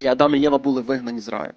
І Адам і Єва були вигнані з раю.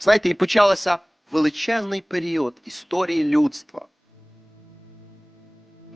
Знаєте, і почався величезний період історії людства,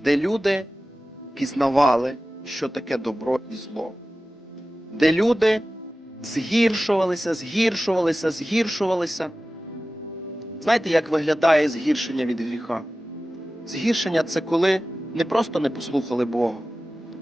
де люди пізнавали, що таке добро і зло, де люди згіршувалися, згіршувалися, згіршувалися. Знаєте, як виглядає згіршення від гріха? Згіршення це коли не просто не послухали Бога,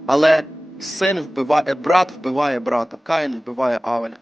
але син вбиває, брат вбиває брата, Каїн вбиває Авеля.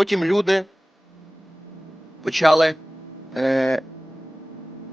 Потім люди почали, е,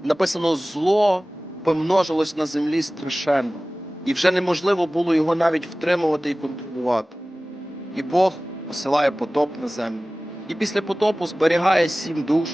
написано, зло помножилось на землі страшенно. І вже неможливо було його навіть втримувати і контролювати. І Бог посилає потоп на землю. І після потопу зберігає сім душ,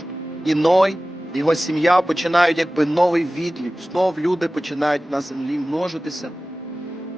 і Ной, його сім'я починають якби новий відлік. Знов люди починають на землі множитися.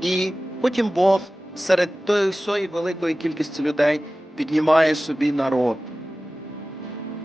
І потім Бог серед тої великої кількості людей піднімає собі народ.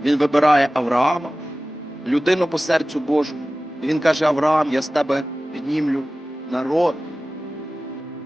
Він вибирає Авраама, людину по серцю Божому. І він каже: Авраам, я з тебе піднімлю народ.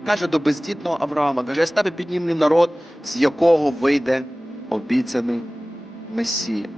Каже до бездітного Авраама, каже, я з тебе піднімлю народ, з якого вийде обіцяний Месія.